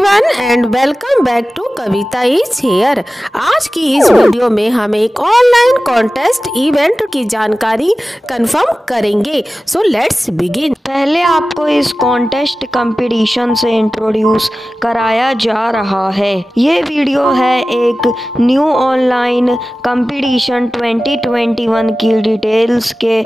Everyone and welcome back to Kavita is here आज की इस वीडियो में हम एक ऑनलाइन कॉन्टेस्ट इवेंट की जानकारी कंफर्म करेंगे। सो लेट्स बिगिन पहले आपको इस कॉन्टेस्ट कंपटीशन से इंट्रोड्यूस कराया जा रहा है। ये वीडियो है एक न्यू ऑनलाइन कंपटीशन 2021 की डिटेल्स के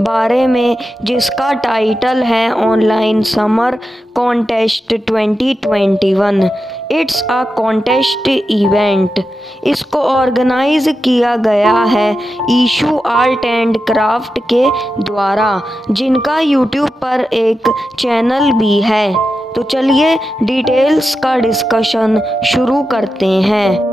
बारे में, जिसका टाइटल है online summer contest 2021 it's a contest event इसको ऑर्गेनाइज किया गया है ईशू आर्ट एंड क्राफ्ट के द्वारा, जिनका यूट्यूब पर एक चैनल भी है। तो चलिए डिटेल्स का डिस्कशन शुरू करते हैं।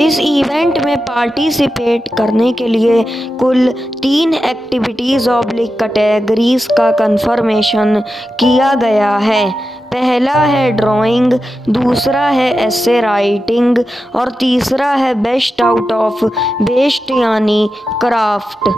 इस इवेंट में पार्टिसिपेट करने के लिए कुल तीन एक्टिविटीज़ ऑब्लिक कैटेगरीज का कंफर्मेशन किया गया है। पहला है ड्राइंग, दूसरा है एसे राइटिंग और तीसरा है बेस्ट आउट ऑफ़ बेस्ट यानी क्राफ्ट।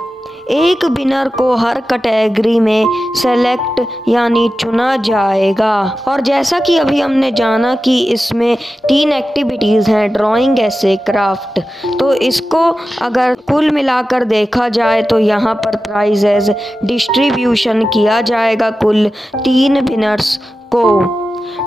एक विनर को हर कैटेगरी में सेलेक्ट यानी चुना जाएगा। और जैसा कि अभी हमने जाना कि इसमें तीन एक्टिविटीज़ हैं ड्राइंग ऐसे क्राफ्ट तो इसको अगर कुल मिलाकर देखा जाए तो यहाँ पर प्राइजेज डिस्ट्रीब्यूशन किया जाएगा कुल तीन विनर्स को।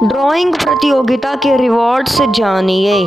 ड्राइंग प्रतियोगिता के रिवॉर्ड्स जानिए।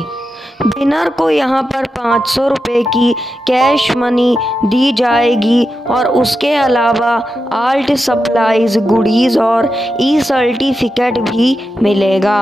विनर को यहाँ पर पाँच सौ रुपये की कैश मनी दी जाएगी और उसके अलावा आर्ट सप्लाइज गुडीज़ और ई सर्टिफिकेट भी मिलेगा।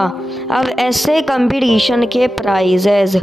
अब ऐसे कंपटीशन के प्राइजेज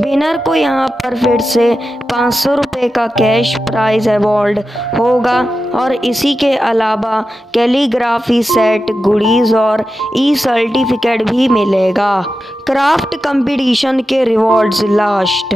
विनर को यहाँ पर फिर से पाँच सौ रुपये का कैश प्राइज अवॉर्ड होगा और इसी के अलावा कैलीग्राफी सेट गुडीज़ और ई सर्टिफिकेट भी मिलेगा। क्राफ्ट कंपटीशन के रिवॉर्ड्स लास्ट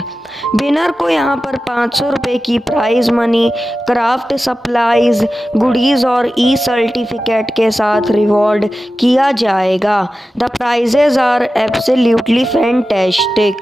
विनर को यहाँ पर पाँच सौ रुपये की prize money craft supplies goodies और ई सर्टिफिकेट के साथ रिवॉर्ड किया जाएगा। The prizes Pictures are absolutely fantastic.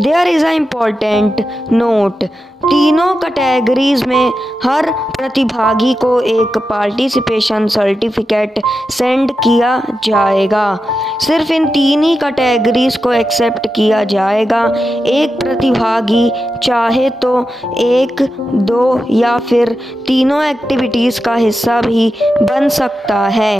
There is an important note तीनों कैटेगरीज में हर प्रतिभागी को एक पार्टिसिपेशन सर्टिफिकेट सेंड किया जाएगा। सिर्फ़ इन तीन ही कैटेगरीज को एक्सेप्ट किया जाएगा। एक प्रतिभागी चाहे तो एक, दो या फिर तीनों एक्टिविटीज़ का हिस्सा भी बन सकता है।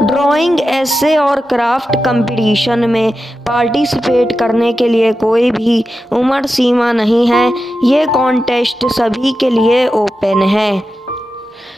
ड्राइंग ऐसे और क्राफ्ट कंपटीशन में पार्टिसिपेट करने के लिए कोई भी उम्र सीमा नहीं है। ये कॉन्टेस्ट सभी के लिए ओपन है।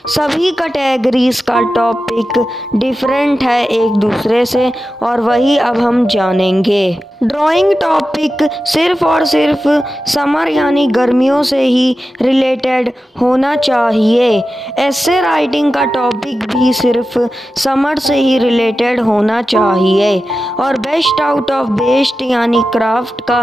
सभी कैटेगरीज का टॉपिक डिफरेंट है एक दूसरे से, और वही अब हम जानेंगे। ड्राइंग टॉपिक सिर्फ़ और सिर्फ़ समर यानी गर्मियों से ही रिलेटेड होना चाहिए। ऐसे राइटिंग का टॉपिक भी सिर्फ़ समर से ही रिलेटेड होना चाहिए। और बेस्ट आउट ऑफ़ बेस्ट यानी क्राफ्ट का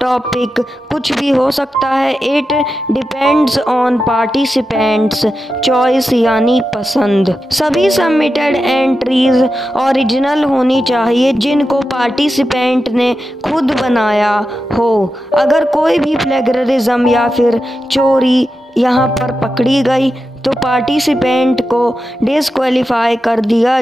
टॉपिक कुछ भी हो सकता है। It depends on participants choice यानी पसंद। सभी सबमिटेड एंट्रीज ओरिजिनल होनी चाहिए जिनको पार्टिसिपेंट ने खुद बनाया हो। अगर कोई भी प्लेगरिज्म या फिर चोरी यहाँ पर पकड़ी गई तो पार्टिसिपेंट को डिसक्वालीफाई कर दिया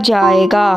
जाएगा।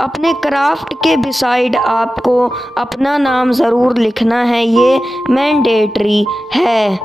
अपने क्राफ्ट के बिसाइड आपको अपना नाम ज़रूर लिखना है। ये मैंडेटरी है।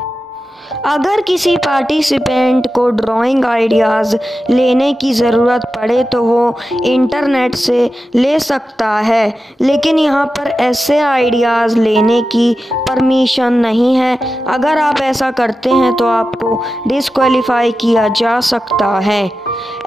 अगर किसी पार्टिसिपेंट को ड्राइंग आइडियाज़ लेने की ज़रूरत पड़े तो वो इंटरनेट से ले सकता है। लेकिन यहाँ पर ऐसे आइडियाज़ लेने की परमिशन नहीं है। अगर आप ऐसा करते हैं तो आपको डिसक्वालीफाई किया जा सकता है।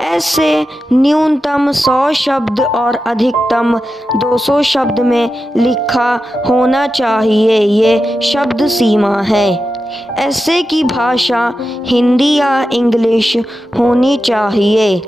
ऐसे न्यूनतम 100 शब्द और अधिकतम 200 शब्द में लिखा होना चाहिए। ये शब्द सीमा है। ऐसे की भाषा हिंदी या इंग्लिश होनी चाहिए।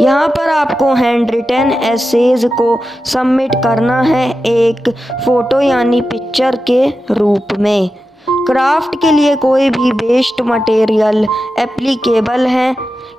यहाँ पर आपको हैंड रिटन एसेज को सबमिट करना है एक फ़ोटो यानी पिक्चर के रूप में। क्राफ्ट के लिए कोई भी वेस्ट मटेरियल एप्लीकेबल है।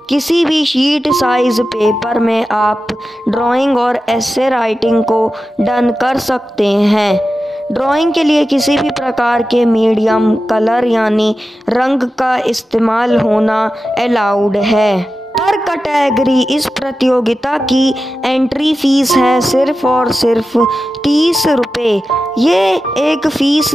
किसी भी शीट साइज़ पेपर में आप ड्राइंग और ऐसे राइटिंग को डन कर सकते हैं। ड्राइंग के लिए किसी भी प्रकार के मीडियम कलर यानी रंग का इस्तेमाल होना अलाउड है। हर कैटेगरी इस प्रतियोगिता की एंट्री फ़ीस है सिर्फ़ और सिर्फ़ तीस रुपये ये एक फ़ीस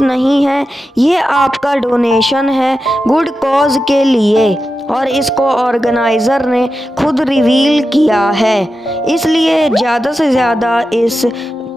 नहीं है, ये आपका डोनेशन है गुड कॉज के लिए और इसको ऑर्गेनाइज़र ने खुद रिवील किया है। इसलिए ज़्यादा से ज़्यादा इस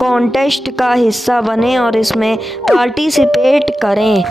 कॉन्टेस्ट का हिस्सा बने और इसमें पार्टिसिपेट करें।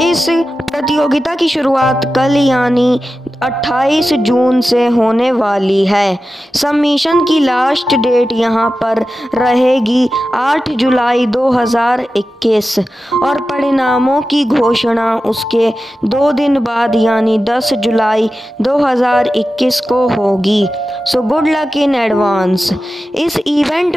इस प्रतियोगिता की शुरुआत कल यानी 28 जून से होने वाली है। सबमिशन की लास्ट डेट यहाँ पर रहेगी 8 जुलाई 2021 और परिणामों की घोषणा उसके दो दिन बाद यानी 10 जुलाई 2021 को होगी। So good luck in advance इस इवेंट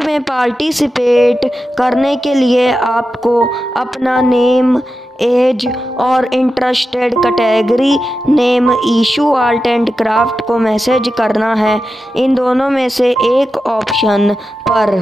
में पार्टिसिपेट करने के लिए आपको अपना नेम एज और interested category name Ishu art and craft को मैसेज करना है। इन दोनों में से एक ऑप्शन पर।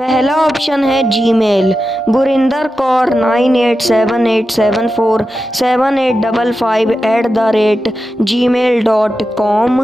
पहला ऑप्शन है Gmail Gurinder Kaur nine eight seven eight seven four seven eight double five at the rate G mail dot com.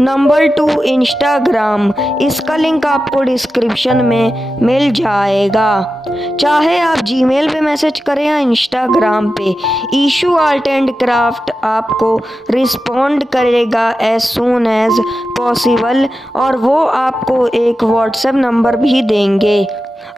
Number two, Instagram. इसका लिंक आपको डिस्क्रिप्शन में मिल जाएगा। चाहे आप जीमेल पे मैसेज करें या इंस्टाग्राम पे ईशू आर्ट एंड क्राफ्ट आपको रिस्पॉन्ड करेगा एज सुन एज पॉसिबल और वो आपको एक व्हाट्सएप नंबर भी देंगे।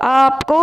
आपको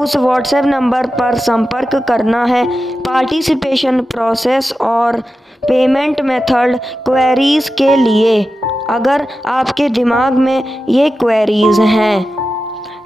उस व्हाट्सएप नंबर पर संपर्क करना है। पार्टिसिपेशन प्रोसेस और पेमेंट मेथड क्वेरीज के लिए। अगर आपके दिमाग में ये क्वेरीज हैं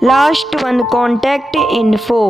last one contact info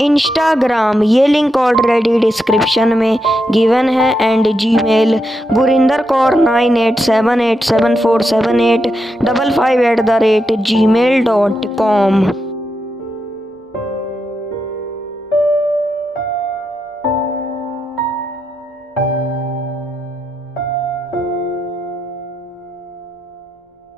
Instagram ये लिंक ऑलरेडी डिस्क्रिप्शन में गिवन है and G mail Gurinder Kaur nine eight seven eight seven four seven eight double five at the rate G mail dot com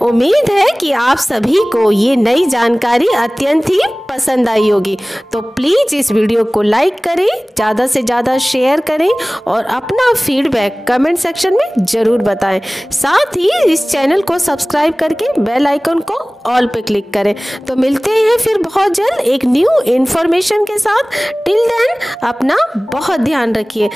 उम्मीद है कि आप सभी को ये नई जानकारी अत्यंत ही पसंद आई होगी। तो प्लीज़ इस वीडियो को लाइक करें, ज़्यादा से ज़्यादा शेयर करें और अपना फीडबैक कमेंट सेक्शन में ज़रूर बताएँ। साथ ही इस चैनल को सब्सक्राइब करके बेल आइकन को ऑल पे क्लिक करें। तो मिलते हैं फिर बहुत जल्द एक न्यू इन्फॉर्मेशन के साथ। टिल देन अपना बहुत ध्यान रखिए।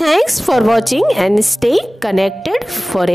Thanks for watching and stay connected for